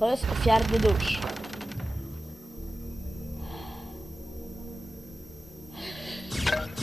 To jest ofiarny nóż.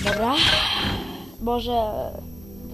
Dobra. Może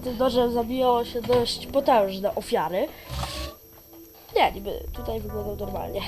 tym nożem zabijało się dość potężne ofiary. Nie, niby tutaj wyglądał normalnie.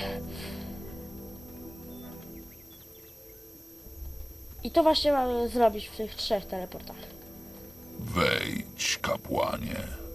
I to właśnie mamy zrobić w tych trzech teleportach. Wejdź, kapłanie.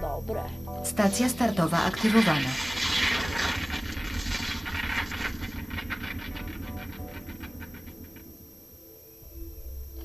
Dobre. Stacja startowa aktywowana.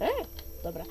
E, dobra.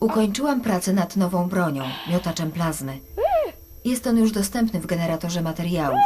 Ukończyłam pracę nad nową bronią, miotaczem plazmy. Jest on już dostępny w generatorze materiałów.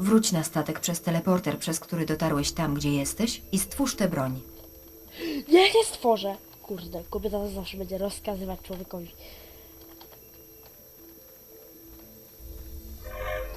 Wróć na statek przez teleporter, przez który dotarłeś tam, gdzie jesteś i stwórz tę broń. Nie, nie stworzę. Kurde, kobieta zawsze będzie rozkazywać człowiekowi.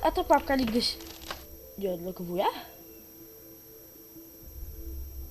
A ta papka nigdy się nie odblokowuje?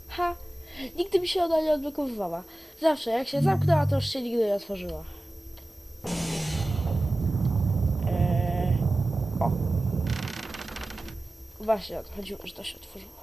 Ha! Nigdy mi się ona nie odblokowywała. Zawsze, jak się zamknęła, to już się nigdy nie otworzyła. Eee... O! Właśnie o to chodziło, że to się otworzyło.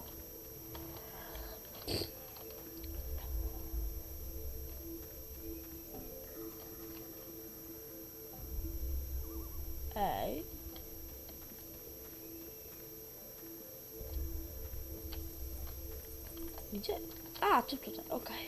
Gdzie? A, tu tutaj, okej.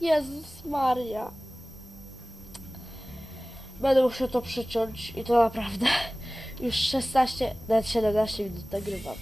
Jezus Maria. Będę musiał to przyciąć i to naprawdę już 16, nawet 17 minut nagrywam.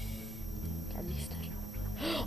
Kanister.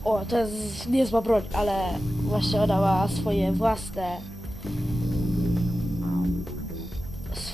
O, to jest niezła broń, ale właśnie ona ma swoje własne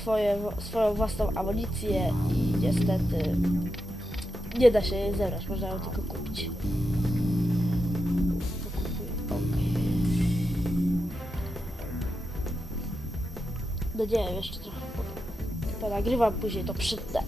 swoje, swoją własną amunicję i niestety nie da się jej zebrać, można ją tylko kupić. No nie wiem, jeszcze trochę po- ponagrywam, później to przytnę.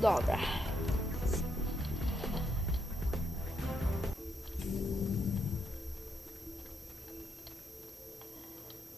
Dobra.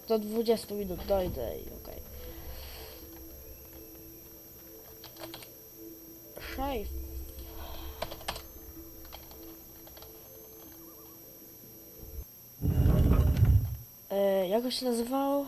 Do 20 minut dojdę i Szejf. E, jak on się nazywał?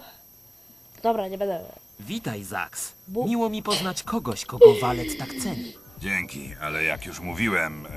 Dobra, nie będę. Witaj, Zax. Bu- Miło mi poznać kogoś, kogo walet tak ceni. Dzięki, ale jak już mówiłem, e,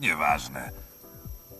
nieważne.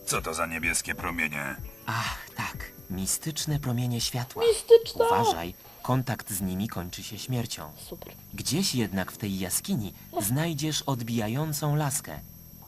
Co to za niebieskie promienie? Ach, tak. Mistyczne promienie światła. Mistyczna! Uważaj, kontakt z nimi kończy się śmiercią. Super. Gdzieś jednak w tej jaskini znajdziesz odbijającą laskę.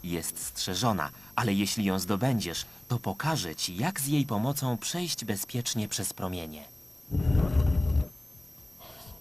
Jest strzeżona, ale jeśli ją zdobędziesz, to pokażę ci, jak z jej pomocą przejść bezpiecznie przez promienie.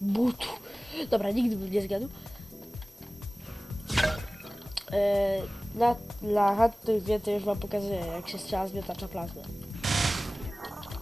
Butu. Dobra, nigdy bym nie zgadł. E, na, dla chętnych więcej już wam pokazuję, jak się strzela z miotacza plazmy.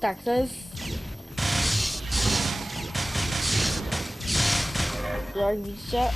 Tak, to jest... Jak widzicie,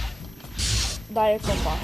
daje kopa.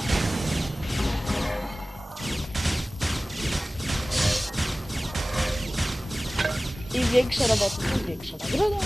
Im większe roboty, tym większa nagroda.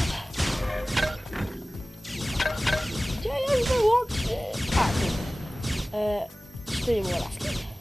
Gdzie jest wyłącznik? A, tu. E, czy to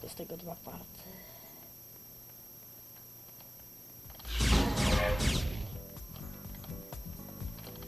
zrobię z tego dwa party.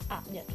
A, nie tu.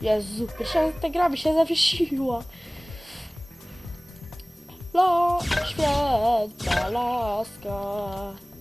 Jezu, pierwsza ta gra mi się zawiesiła. La, święta laska.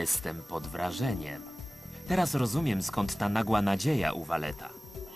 Jestem pod wrażeniem. Teraz rozumiem, skąd ta nagła nadzieja u Waleta.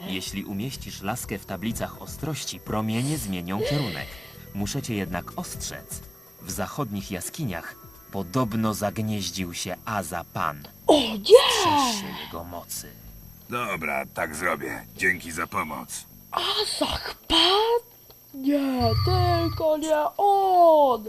Jeśli umieścisz laskę w tablicach ostrości, promienie zmienią kierunek. Muszę cię jednak ostrzec. W zachodnich jaskiniach podobno zagnieździł się Aza Pan. O, nie! Strzeż się jego mocy. Dobra, tak zrobię. Dzięki za pomoc. Azak pan? Nie, tylko nie on!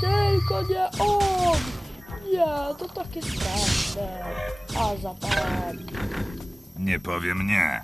Tylko nie on! Nie, to takie straszne. Aza pan. Nie powiem nie.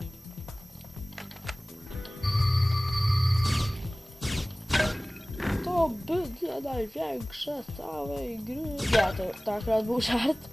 To będzie największe z całej gry. Nie, to, to akurat był żart.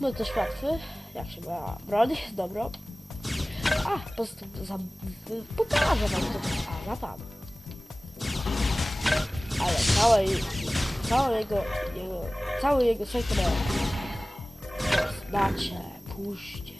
Był też łatwy. Jak się ma broń? Dobro. A, po prostu za, pokażę wam to. A, za pan. Ale całe, całe jego, jego, cały jego sekret znacie później.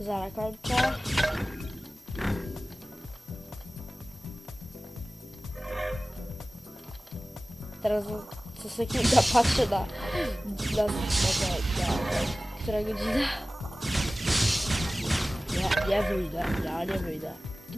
Zaraz kończę. Teraz co sekunda patrzę na, na, na, na, która godzina. Nie, nie wyjdę, ja nie wyjdę.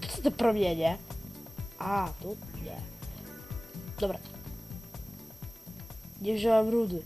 Co te promienie? A, tu nie. Dobra. Nie wziąłem rudy.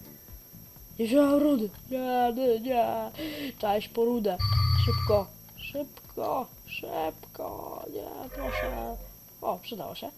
Nie wziąłem rudy. Nie, nie, nie. Cześć po rudę. Szybko, szybko, szybko. Nie, proszę. O, przydało się.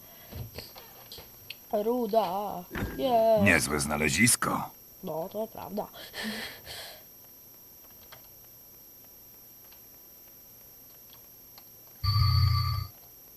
Ruda. Nie. Niezłe znalezisko. No, to prawda.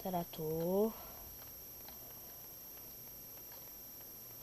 Teraz tu.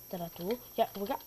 Teraz tu. Ja, uwaga.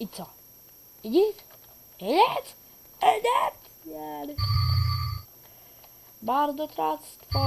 I co? I nic? I nic? I nic? Nie, nie. Marnotrawstwo.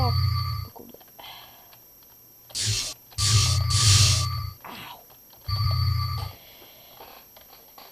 O kurde.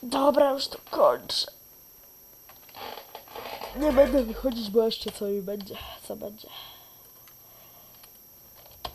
Dobra, już to kończę. Nie będę wychodzić, bo jeszcze co mi będzie. Co będzie.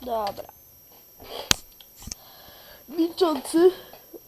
Dobra. Milczący.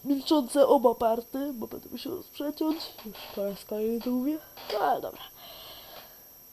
Milczące oba party, bo będę musiał sprzeciąć. Już po raz kolejny to mówię. No ale dobra.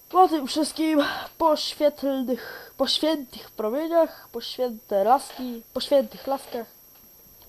Po tym wszystkim, po świetlnych, po świętych promieniach, po święte laski, po świętych laskach.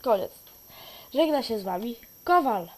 Koniec. Żegna się z wami Kowal.